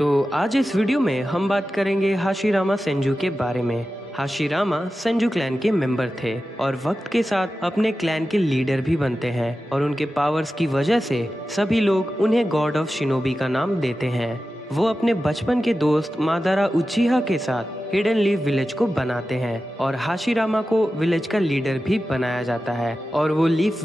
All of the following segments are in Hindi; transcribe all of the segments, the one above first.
तो आज इस वीडियो में हम बात करेंगे हाशिरामा सेंजू के बारे में। हाशिरामा संजू क्लैन के मेंबर थे और वक्त के साथ अपने क्लैन के लीडर भी बनते हैं और उनके पावर्स की वजह से सभी लोग उन्हें गॉड ऑफ़ शिनोबी का नाम देते हैं। वो अपने बचपन के दोस्त मादारा उचिहा के साथ हिडन लीव विलेज को बनाते हैं और हाशिरामा को विलेज का लीडर भी बनाया जाता है और वो लीफ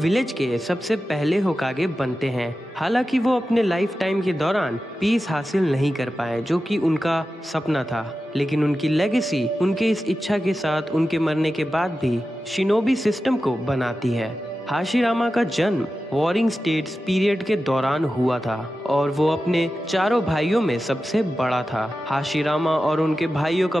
विलेज के सबसे पहले होकागे बनते हैं। हालाँकि वो अपने लाइफ टाइम के दौरान पीस हासिल नहीं कर पाए, जो कि उनका सपना था। लेकिन उनकी लेगेसी, उनके इस इच्छा के साथ उनके मरने के बाद भी शिनोबी सिस्टम को बनाती है। हाशिरामा का जन्म वॉरिंग स्टेट्स पीरियड के दौरान हुआ था और वो अपने चारों भाइयों में सबसे बड़ा था। हाशिरामा और उनके भाइयों का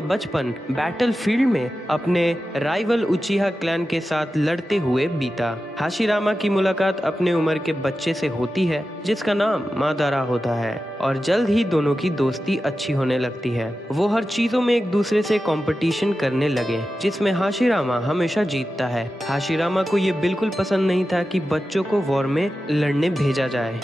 बचपन बैटल फ़ील्ड में अपने राइवल उचिहा क्लैन के साथ लड़ते हुए बीता। हाशिरामा की मुलाकात अपने उम्र के बच्चे से होती है, जिसका नाम मादारा होता है और जल्द ही दोनों की दोस्ती अच्छी होने लगती है। वो हर चीज़ों में एक दूसरे से कंपटीशन करने लगे, जिसमें हाशिरामा हमेशा जीतता है। हाशिरामा को ये बिल्कुल पसंद नहीं था कि बच्चों को वॉर में लड़ने भेजा जाए।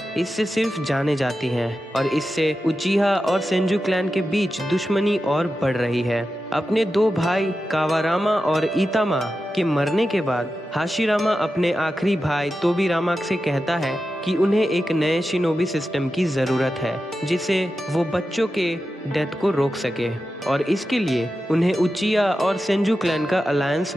इससे सिर्फ़ जाने जाती हैं और इससे उचिहा और सेंजू क्लैन के बीच दुश्मनी और बढ़ रही है। अपने दो भाई कावारामा और ईतामा के मरने के बाद हाशिरामा अपने आखिरी भाई तोबीरामा से कहता है कि उन्हें एक नए शिनोबी सिस्टम की ज़रूरत है जिसे वो बच्चों के डेथ को रोक सके। और इसके लिए उन्हें उचिया और सेंजू क्लैन का अलायंस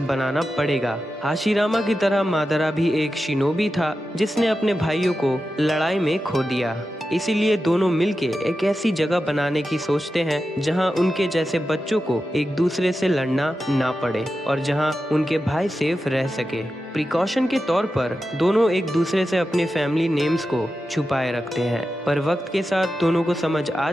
बनाना पड़ेगा। हाशिरामा की तरह मादरा भी एक शिनोबी था, जिसने अपने भाइयों को लड़ाई में खो दिया। इसीलिए दोनों मिलके एक ऐसी जगह बनाने की सोचते हैं, जहाँ उनके जैसे बच्चों को एक दूसरे से लड़ना ना पड़े और जहाँ उनके भाई सेफ़ रह सके। प्रिकॉशन के तौर पर दोनों एक दूसरे से अपने फैमिली नेम्स को छुपाए रखते हैं। पर वक्त के साथ दोनों को समझ आ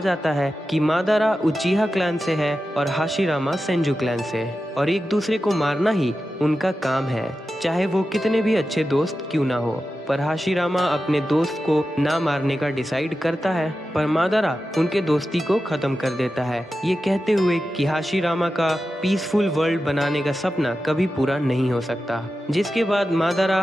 जाता है कि मादारा उचिहा क्लैन से है और हाशिरामा सेंजू क्लैन से। और एक दूसरे को मारना ही उनका काम है। चाहे वो कितने भी अच्छे दोस्त क्यों ना हो, पर हाशिरामा अपने दोस्त को ना मारने का डिसाइड करता है। पर मादारा उनके दोस्ती को खत्म कर देता है। ये कहते हुए कि हाशिरामा का पीसफुल वर्ल्ड बनाने का सपना कभी पूरा नहीं हो सकता। जिसके बाद मादारा,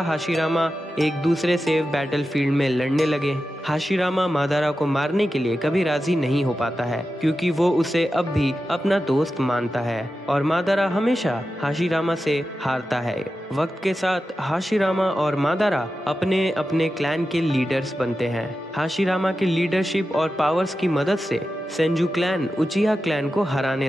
हाशिरामा एक दूसरे से बैटल फ़ील्ड में लड़ने लगे। हाशिरामा मादारा को मारने के लिए कभी राज़ी नहीं हो पाता है, क्योंकि वो उसे अब भी अपना दोस्त मानता है और मादारा हमेशा हाशिरामा से हारता है। वक्त के साथ हाशिरामा और मादारा अपने अपने क्लैन के लीडर्स बनते हैं। हाशिरामा के लीडरशिप और पावर्स की मदद से सेंजू क्लैन उचिहा क्लैन को हराने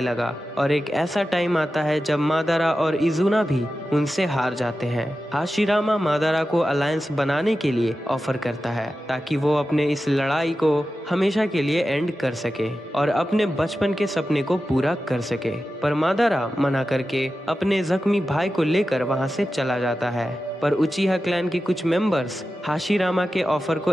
लगा और एक ऐसा टाइम आता है जब मादारा और इजुना भी उनसे हार जाते हैं। हाशिरामा मादारा को अलायंस बनाने के लिए ऑफ़र करता है ताकि वो अपने इस लड़ाई को हमेशा के लिए एंड कर सके और अपने बचपन के सपने को पूरा कर सके। पर मादारा मना करके अपने जख्मी भाई को लेकर वहाँ से चला जाता है। पर उचिहा क्लैन के कुछ मेंबर्स हाशिरामा के ऑफ़र को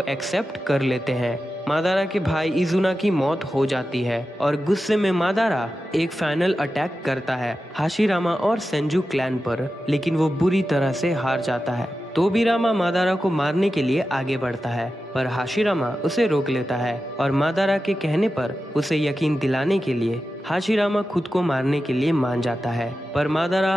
एक्सेप्ट कर लेते हैं। मादारा के भाई इजुना की मौत हो जाती है और गुस्से में मादारा एक फाइनल अटैक करता है, हाशिरामा और सेंजू क्लैन पर, लेकिन वो बुरी तरह से हार जाता है। तो भी रामा मादारा को मारने के लिए आगे बढ़ता है, पर हाशिरामा उसे रोक लेता है और मादारा के कहने पर उसे यकीन दिलाने के लिए हाशिरामा खुद को मारने के लिए मान जाता है। पर मादारा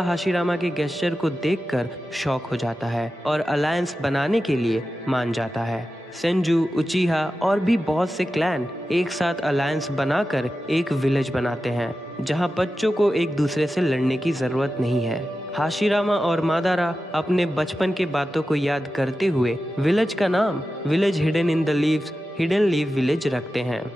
हाशिरामा के गेस्चर को देखकर शौक हो जाता है और अलायंस बनाने के लिए मान जाता है। सेंजू, उचिहा और भी बहुत से क्लैन एक साथ अलायंस बनाकर एक विलेज बनाते हैं, जहाँ बच्चों को एक दूसरे से लड़ने की ज़रूरत नहीं है। हाशिरामा और मादारा अपने बचपन के बातों को याद करते हुए विलेज का नाम village hidden in the leaves hidden leaf village रखते हैं।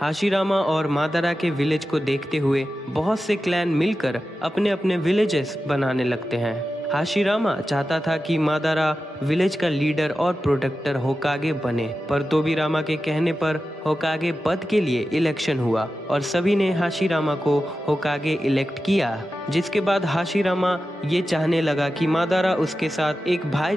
हाशिरामा और मादारा के विलेज को देखते हुए बहुत से क्लैन मिलकर अपने अपने विलेजेस बनाने लगते हैं। हाशिरामा चाहता था कि मादारा विलेज का लीडर और प्रोटेक्टर होकागे बने, पर तोबीरामा के कहने पर होकागे पद के लिए इलेक्शन हुआ और सभी ने हाशिरामा को होकागे इलेक्ट किया, जिसके बाद हाशिरामा ये चाहने लगा कि मादारा उसके साथ एक भाई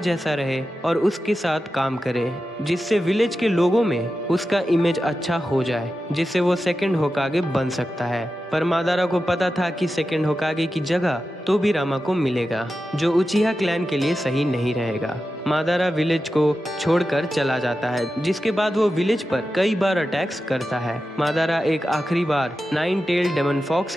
जैसा रहे और उसके साथ काम करे, जिससे विलेज के लोगों में उसका इमेज अच्छा हो जाए, जिससे वो सेकंड होकागे बन सकता है। पर मादारा को पता था कि सेकंड होकागे की जगह तो भी रामा को मिलेगा, जो उचिहा क्लैन के लिए सही नहीं रहेगा। मादारा विलेज को छोड़कर चला जाता है, जिसके बाद वो विलेज पर कई बार अटैक्स करता है। मादारा एक आखिरी बार नाइन टेल डेमन फॉक्स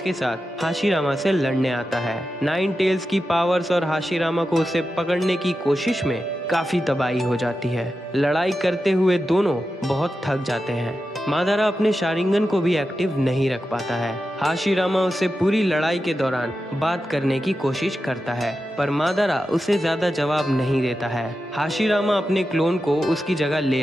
के साथ हाशीरामा से लड़ने आता है। नाइन टेल्स की पावर्स और हाशिरामा को उसे पकड़ने की कोशिश में काफ़ी तबाही हो जाती है। लड़ाई करते हुए दोनों बहुत थक जाते हैं। मादारा अपने शारिंगन को भी एक्टिव नहीं रख पाता है। हाशिरामा उसे पूरी लड़ाई के दौरान बात करने की कोशिश करता है, पर मादारा उसे ज़्यादा जवाब नहीं देता है। हाशिरामा अपने क्लोन को उसकी जगह ले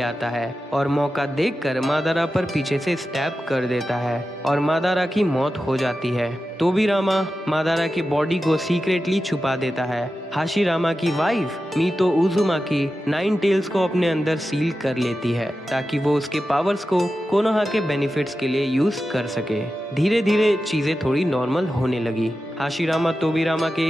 आता है और मौका देखकर मादारा पर पीछे से स्टैप कर देता है और मादारा की मौत हो जाती है। तो भी रामा, मादारा की बॉडी को सीक्रेटली छुपा देता है। हाशिरामा की वाइफ मीतो उजुमा की नाइन टेल्स को अपने अंदर सील कर लेती है, ताकि वो उसके पावर्स को कोनोहा के बेनिफिट्स के लिए यूज़ कर सके। धीरे धीरे चीज़ें थोड़ी नॉर्मल होने लगी। हाशिरामा तोबीरामा के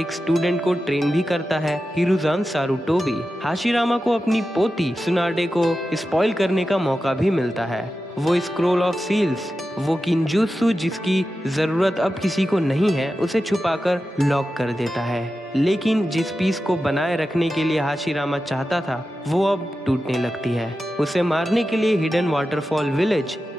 एक स्टूडेंट को ट्रेन भी करता है, हिरुजान सारूटोबी हाशिरामा को अपनी पोती सुनाडे को स्पॉइल करने का मौका भी मिलता है। वो स्क्रोल ऑफ़ सील्स वो किंजुत्सु जिसकी ज़रूरत अब किसी को नहीं है, उसे छुपाकर लॉक कर देता है। लेकिन जिस पीस को बनाए रखने के लिए हाशिरामा चाहता था, वो अब टूटने लगती है। उसे मारने के लिए हिडन वाटरफॉल विलेज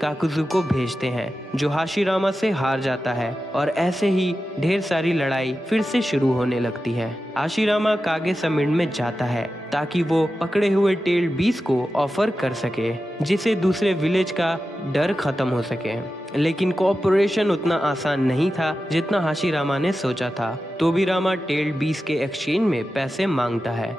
काकुजू को भेजते हैं, जो हाशीरामा से हार जाता है, और ऐसे ही ढेर सारी लड़ाई फिर से शुरू होने लगती है। हाशिरामा कागे समिट में जाता है, ताकि वो पकड़े हुए टेल बीस को ऑफ़र कर सके, जिसे दूसरे विलेज का डर खत्म हो सके। लेकिन कॉपोरेशन उतना आसान नहीं था जितना हाशी रामा ने सोचा था। तो भी रामा टेल बीस के एक्सचेंज में पैसे माँगता है,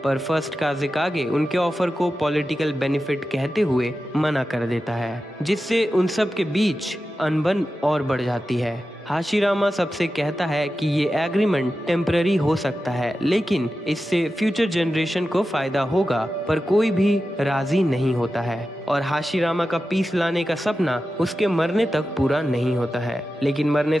पर फ़र्स्ट काजिकागे उनके ऑफ़र को पॉलिटिकल बेनिफिट कहते हुए मना कर देता है, जिससे उन सब के बीच अनबन और बढ़ जाती है। हाशिरामा सबसे कहता है कि ये एग्रीमेंट टेम्पररी हो सकता है, लेकिन इससे फ्यूचर जनरेशन को फ़ायदा होगा, पर कोई भी राज़ी नहीं होता है। और हाशिरामा का पीस लाने का सपना उसके मरने तक पूरा नहीं होता है। लेकिन मरने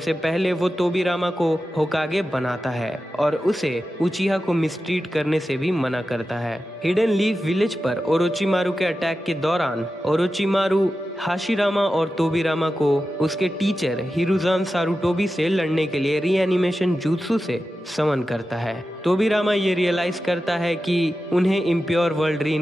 से पहले वो तोबीरामा को होकागे बनाता है और उसे उचिहा को मिसट्रीट करने से भी मना करता है। हिडन लीफ विलेज पर ओरोचिमारू के अटैक के दौरान ओरोचिमारू हाशिरामा और तोबीरामा को उसके टीचर हिरुजान सारुटोबी से लड़ने के लिए रीएनिमेशन जूत्सु से समन करता है। तोबीरामा ये रियलाइज़ करता है कि उन्हें इम्प्योर वर्ल्ड री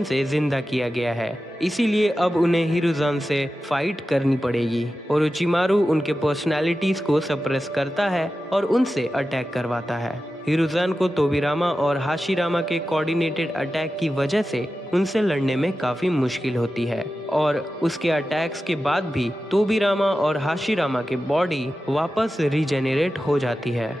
से ज़िंदा किया गया है। इसीलिए अब उन्हें हिरुजान से फाइट करनी पड़ेगी और उचिमारू उनके पर्सनैलिटीज को सप्रेस करता है और उनसे अटैक करवाता है। हिरुजान को तोबीरामा और हाशीरामा के कोऑर्डिनेटेड अटैक की वजह से उनसे लड़ने में काफ़ी मुश्किल होती है। और उसके अटैक्स के बाद भी तोबीरामा और हाशीरामा के बॉडी वापस रिजेनरेट हो जाती है।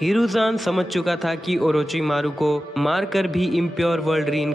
हिरुजान समझ चुका था कि ओरोची मारू को मारकर भी इम्प्योर वर्ल्ड री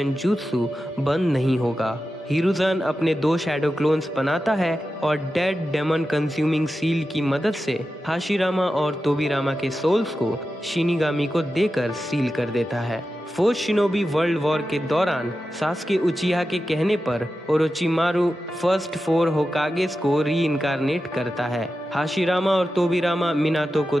जूत्सु बंद नहीं होगा। हीरोजान अपने दो शैडो क्लोन्स बनाता है और डेड डेमन कंज्यूमिंग सील की मदद से हाशिरामा और तोबीरामा के सोल्स को शिनिगामी को देकर सील कर देता है। फोर्थ शिनोबी वर्ल्ड वॉर के दौरान सासके उचिहा के कहने पर ओरोचिमारू फ़र्स्ट फोर होकागेस को री इनकारनेट करता है। हाशिरामा और तोबीरामा मिनातो को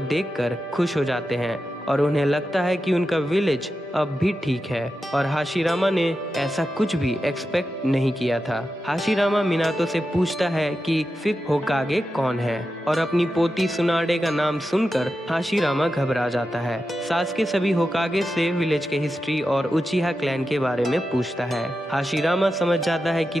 देखकर खुश हो जाते हैं और उन्हें लगता है कि उनका विलेज अब भी ठीक है। और हाशिरामा ने ऐसा कुछ भी एक्सपेक्ट नहीं किया था। हाशिरामा मिनातो से पूछता है कि फिर होकागे कौन है? और अपनी पोती सुनाडे का नाम सुनकर हाशिरामा घबरा जाता है। सास के सभी होकागे से विलेज के हिस्ट्री और उचिहा क्लैन के बारे में पूछता है। हाशिरामा समझ जाता है कि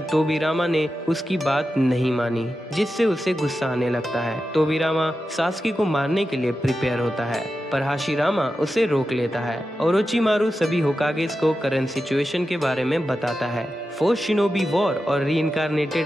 तोबीरामा ने उसकी बात नहीं मानी, जिससे उसे गुस्सा आने लगता है। तोबीरामा सासकी को मारने के लिए प्रिपेयर होता है, पर हाशिरामा उसे रोक लेता है। और मारू सभी होकागेस को करंट सिचुएशन के बारे में बताता है। फोर्थ शिनोबी वॉर और री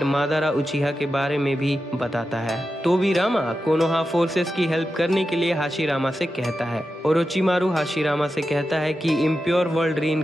मादारा उचिहा के बारे में भी बताता है। तो भी रामा कोनोहा फोर्सेस की हेल्प करने के लिए हाशिरामा से कहता है और ओचिमारू हाशिरामा से कहता है कि इम्प्योर वर्ल्ड री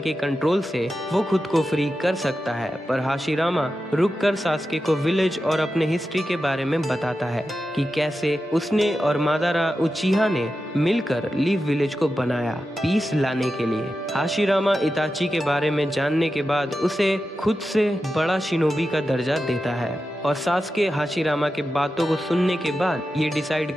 के कंट्रोल से वो खुद को फ्री कर सकता है। पर हाशिरामा रुक कर सासके को विलेज और अपने हिस्ट्री के बारे में बताता है कि कैसे उसने और मादारा उचिहा ने मिलकर लीव विलेज को बनाया पीस लाने के लिए। हाशिरामा इताची के बारे में जानने के बाद उसे खुद से बड़ा शिनोबी का दर्जा देता है और सासके हाशिरामा के बातों को सुनने के बाद ये डिसाइड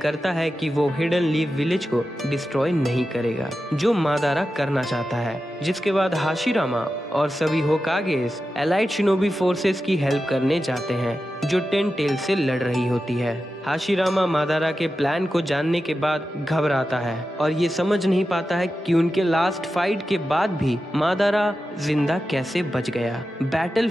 करता है कि वो हिडन लीव विलेज को डिस्ट्रॉय नहीं करेगा, जो मादारा करना चाहता है, जिसके बाद हाशिरामा और सभी होकागेस एलाइट शिनोबी फोर्सेस की हेल्प करने जाते हैं, जो टेन टेल से लड़ रही होती है। हाशिरामा मादारा के प्लान को जानने के बाद घबराता है और ये समझ नहीं पाता है कि उनके लास्ट फाइट के बाद भी मादारा ज़िंदा कैसे बच गया? बैटल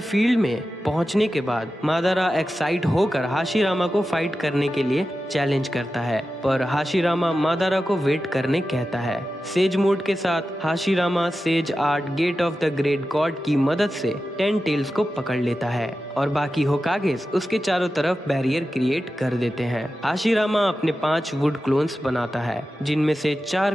फ़ील्ड में पहुँचने के बाद मादारा एक्साइट होकर हाशिरामा को फाइट करने के लिए चैलेंज करता है। पर हाशिरामा मादारा को वेट करने कहता है। सेज मोड के साथ Hashirama sage art gate of the great god की मदद से टेन टेल्स को पकड़ लेता है और बाकी होकागेस उसके चारों तरफ़ बैरियर क्रिएट कर देते हैं। हाशिरामा अपने पाँच वुड क्लोन्स बनाता है, जिनमें से चार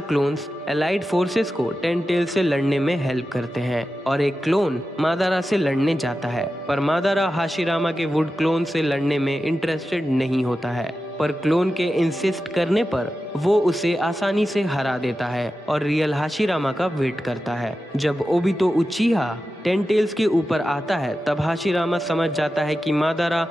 क्लोन्स एलाइड फोर्सेस को टेन टेल से लड़ने में हेल्प करते हैं और एक क्लोन मादारा से लड़ने जाता है। पर मादारा हाशिरामा के वुड क्लोन से लड़ने में इंटरेस्टेड नहीं होता है। पर क्लोन के इंसिस्ट करने पर वो उसे आसानी से हरा देता है और रियल हाशिरामा का वेट करता है। जब ओबितो उचीहा टेंटेल्स के ऊपर आता है, तब हाशिरामा समझ जाता है कि मादारा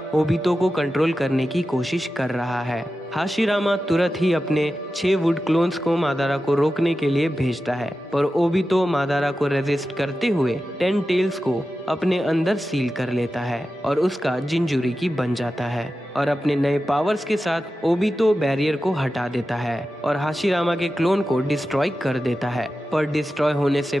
ओबितो को कंट्रोल करने की कोशिश कर रहा है। हाशिरामा तुरंत ही अपने छह वुड क्लोन्स को मादारा को रोकने के लिए भेजता है, पर ओबितो मादारा को रेजिस्ट करते हुए टेन टेल्स को अपने अंदर सील कर लेता है और उसका जिंजुरी की बन जाता है। और अपने नए पावर्स के साथ ओबितो बैरियर को हटा देता है और हाशिरामा के क्लोन को डिस्ट्रॉय कर देता है। पर डिस्ट्रॉय होने से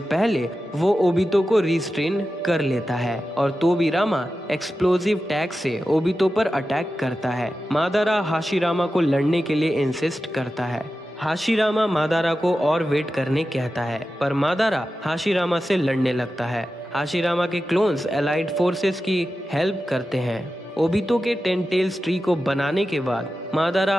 पहले वो ओबितो को रिस्ट्रेन कर लेता है और तोबिरामा एक्सप्लोजिव टैग से ओबितो पर अटैक करता है। मादारा हाशिरामा को लड़ने के लिए इंसिस्ट करता है। हाशिरामा मादारा को और वेट करने कहता है, पर मादारा हाशिरामा से लड़ने लगता है। हाशिरामा के क्लोन्स एलाइड फोर्सेस की हेल्प करते हैं। ओबितो के टेन टेल्स ट्री को बनाने के बाद, मादारा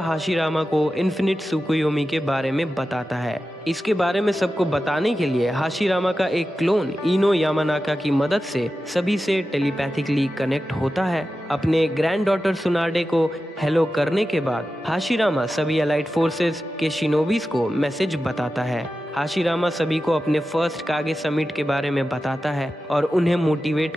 हाशिरामा को इन्फिनिट सुकुयोमी के बारे में बताता है। इसके बारे में सबको बताने के लिए हाशिरामा का एक क्लोन इनो यामानाका की मदद से सभी से टेलीपैथिकली कनेक्ट होता है। अपने ग्रैंड डॉटर सुनाडे को हेलो करने के बाद, हाशिरामा सभी अलाइट फोर्सेस के शिनोबीस को मैसेज बताता है। हाशिरामा सभी को अपने फ़र्स्ट कागे समिट के बारे में बताता है और उन्हें मोटिवेट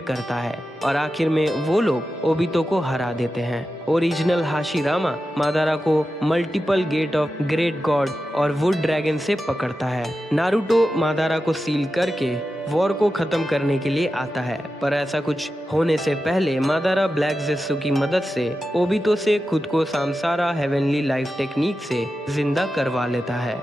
करता है। और आखिर में वो लोग ओबितो को हरा देते हैं। ओरिजिनल हाशिरामा मादारा को multiple gate of great god और वुड ड्रैगन से पकड़ता है। नारुतो मादारा को सील करके वॉर को खत्म करने के लिए आता है। पर ऐसा कुछ होने से पहले मादारा ब्लैक जेसु की मदद से ओबितो से खुद को सामसारा हेवनली लाइफ टेक्निक से ज़िंदा करवा लेता है।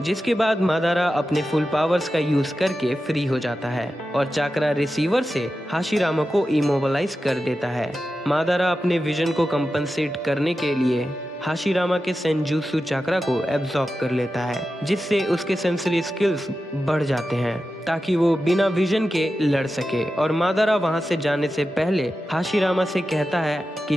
जिसके बाद मादारा अपने फुल पावर्स का यूज़ करके फ्री हो जाता है और चाकरा रिसीवर से हाशिरामा को इमोबलाइज कर देता है। मादारा अपने विजन को कंपनसेट करने के लिए हाशिरामा के सेंजूसु चाकरा को एब्जॉर्ब कर लेता है, जिससे उसके सेंसरी स्किल्स बढ़ जाते हैं, ताकि वो बिना विजन के लड़ सके। और मादारा वहाँ से जाने से पहले हाशिरामा से कहता है कि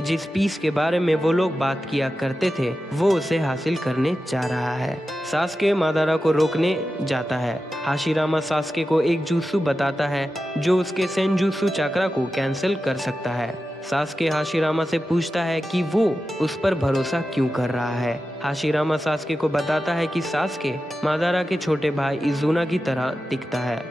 जिस पीस के बारे में वो लोग बात किया करते थे, वो उसे हासिल करने जा रहा है। सासके मादारा को रोकने जाता है। हाशिरामा सासके को एक जूसू बताता है, जो उसके सेंजूसु चाकरा को कैंसिल कर सकता है। सासके हाशिरामा से पूछता है कि वो उस पर भरोसा क्यों कर रहा है? हाशिरामा सासके को बताता है कि सासके मादारा के छोटे भाई इजुना की तरह दिखता है,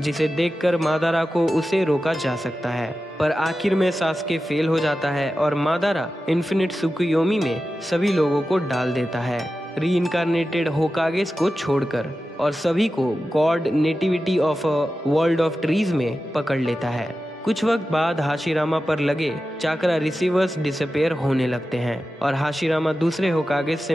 जिसे देखकर मादारा को उसे रोका जा सकता है। पर आखिर में सासके फेल हो जाता है और मादारा इन्फिनिट सुकुयोमी में सभी लोगों को डाल देता है। री इनकारनेटेड होकागेस को छोड़कर और सभी को god nativity of a world of trees में पकड़ लेता है। कुछ वक्त बाद हाशिरामा पर लगे चाकरा रिसीवर्स डिसअपेयर होने लगते हैं और हाशिरामा दूसरे होकागे से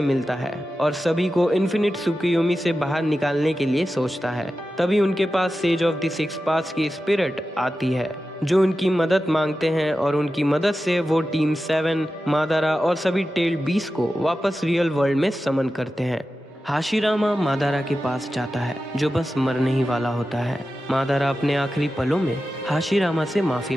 मिलता है और सभी को इन्फिनिट सुकियोमी से बाहर निकालने के लिए सोचता है। तभी उनके पास sage of the six paths की स्पिरिट आती है, जो उनकी मदद मांगते हैं और उनकी मदद से वो टीम सेवन मादारा और सभी टेल बीस को वापस रियल वर्ल्ड में समन करते हैं। हाशिरामा मादारा के पास जाता है, जो बस मरने ही वाला होता है। मादारा अपने आखिरी पलों में हाशिरामा से माफ़ी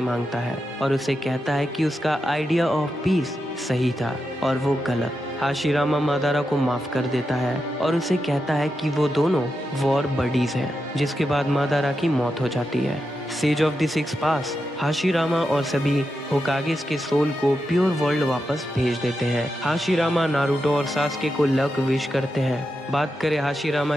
माँगता है और उसे कहता है कि उसका आइडिया ऑफ़ पीस सही था और वो गलत। हाशिरामा मादारा को माफ़ कर देता है और उसे कहता है कि वो दोनों वॉर बडीज हैं, जिसके बाद मादारा की मौत हो जाती है। Sage of the six paths Hashirama और सभी होकागेस के सोल को प्योर वर्ल्ड वापस भेज देते हैं। हाशिरामा, नारुतो और सासके को लक विश करते हैं। बात करें हाशिरामा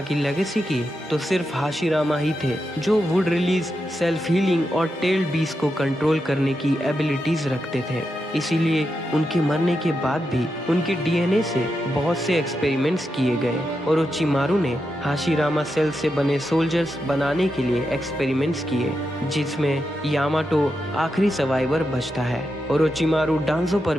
की लेगेसी की तो सिर्फ़ हाशिरामा ही थे, जो वुड रिलीज़, सेल्फ हीलिंग और टेल बीस को कंट्रोल करने की एबिलिटीज रखते थे। इसीलिए उनके मरने के बाद भी उनके डीएनए से बहुत से एक्सपेरिमेंट्स किए गए, और ओचिमारू ने हाशिरामा सेल से बने सोल्जर्स बनाने के लिए एक्सपेरिमेंट्स किए, जिसमें यामाटो आखिरी सर्वाइवर बचता है और ओचिमारू डांसो पर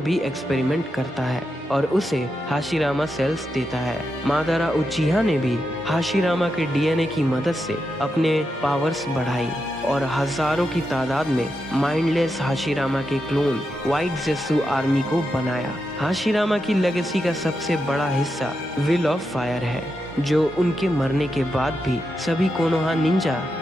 भी एक्सपेरिमेंट करता है और उसे हाशिरामा सेल्स देता है। मादारा उचिहा ने भी हाशिरामा के डीएनए की मदद से अपने पावर्स बढ़ाई और हज़ारों की तादाद में माइंडलेस हाशिरामा के क्लोन व्हाइट जेसु आर्मी को बनाया। हाशिरामा की लेगेसी का सबसे बड़ा हिस्सा विल ऑफ़ फायर है। जो उनके मरने के बाद भी सभी कोनोहा निंजा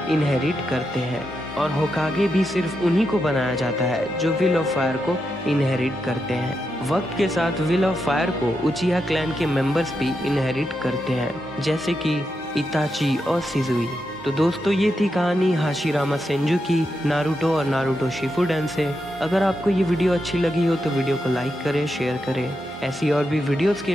इनहेरिट करते हैं और होकागे भी सिर्फ़ उन्हीं को बनाया जाता है जो विल ऑफ़ फायर को इनहेरिट करते हैं। वक्त के साथ विल ऑफ़ फायर को उचिया क्लैन के मेंबर्स भी इनहेरिट करते हैं, जैसे कि इताची और सिजुई तो दोस्तों, ये थी कहानी हाशिरामा सेंजू की, नारुतो और नारुतो शिफुडन से। अगर आपको ये वीडियो अच्छी लगी हो तो वीडियो को लाइक करें, शेयर करें। ऐसी और भी वीडियोस के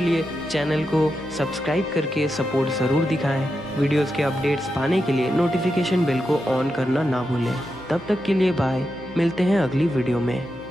लिए चैनल को सब्सक्राइब करके सपोर्ट ज़रूर दिखाएँ। वीडियोस के अपडेट्स पाने के लिए नोटिफिकेशन बेल को ऑन करना ना भूलें। तब तक के लिए बाय। मिलते हैं अगली वीडियो में।